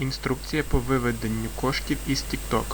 Інструкція по виведенню коштів із TikTok.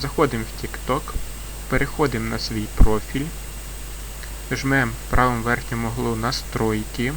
Заходимо в TikTok, переходимо на свій профіль, жмемо в правому верхньому углу настройки.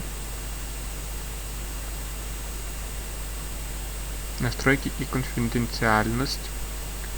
Настройки і конфіденціальність.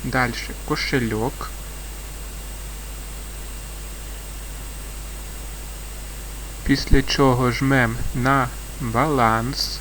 Далі кошельок. Після чого жмемо на баланс.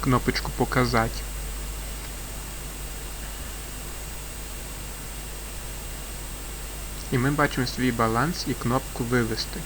Кнопочку показати. І ми бачимо свій баланс і кнопку вивести.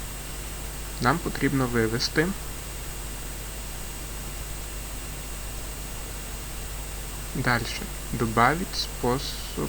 Нам потрібно вивести. Дальше. Добавить спосіб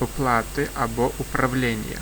оплати або управління.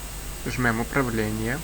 Жмемо управління.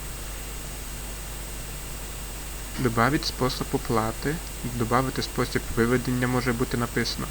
Добавить спосіб оплати. Добавити спосіб виведення може бути написано.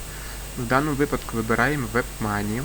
В даному випадку вибираємо WebMoney.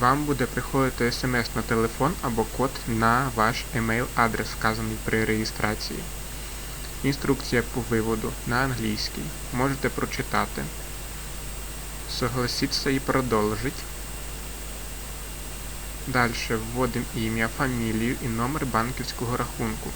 Вам буде приходити смс на телефон або код на ваш email адрес, вказаний при реєстрації. Інструкція по виводу на англійській. Можете прочитати. Согласіться і продовжить. Далі вводимо ім'я, фамілію і номер банківського рахунку.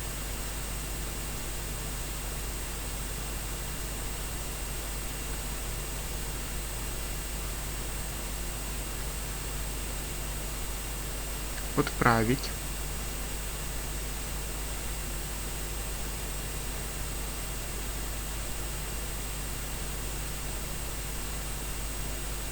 Отправить.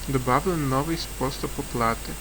Добавлено новий спосіб оплати.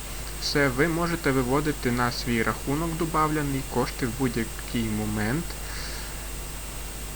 Все, ви можете виводити на свій рахунок добавлений кошти в будь-який момент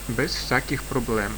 без всяких проблем.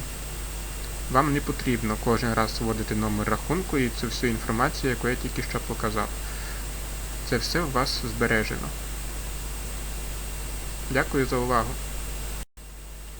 Вам не потрібно кожен раз вводити номер рахунку і цю всю інформацію, яку я тільки що показав. Це все у вас збережено. Дякую за увагу.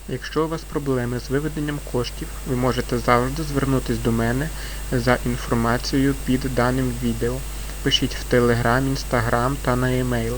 Якщо у вас проблеми з виведенням коштів, ви можете завжди звернутися до мене за інформацією під даним відео. Пишіть в Телеграм, Інстаграм та на e-mail.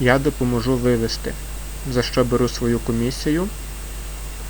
Я допоможу вивести, за що беру свою комісію.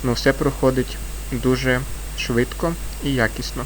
Ну все проходить дуже швидко і якісно.